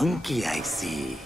Monkey I see.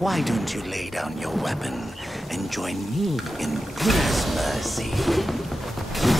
Why don't you lay down your weapon and join me in Buddha's mercy?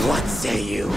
What say you?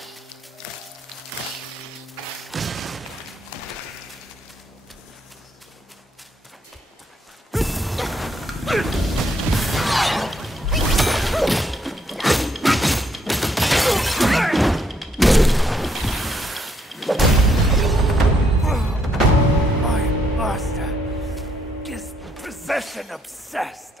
Obsessed.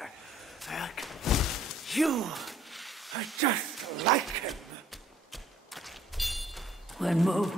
Like, you are just like him. Wenmo.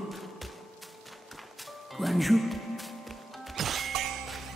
Guanju.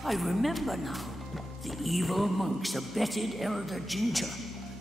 I remember now. The evil monks abetted Elder Jinchi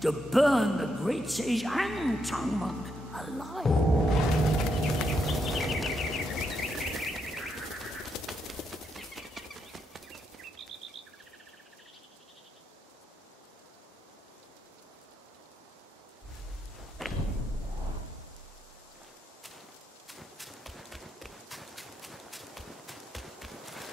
to burn the great sage and Tang monk alive.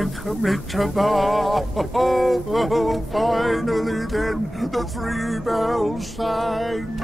Thank. Oh, oh, finally then the three bells sang.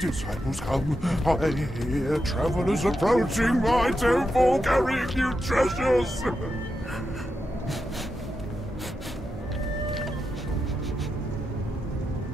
Disciples come, I hear travelers approaching my temple carrying new treasures.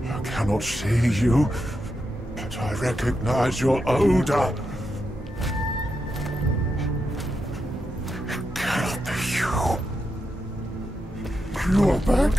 I cannot see you, but I recognize your odor. You are back?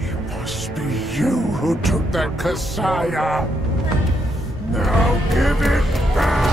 It must be you who took that Kasaya. Now give it back!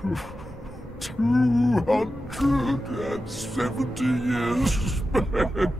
270 years spent.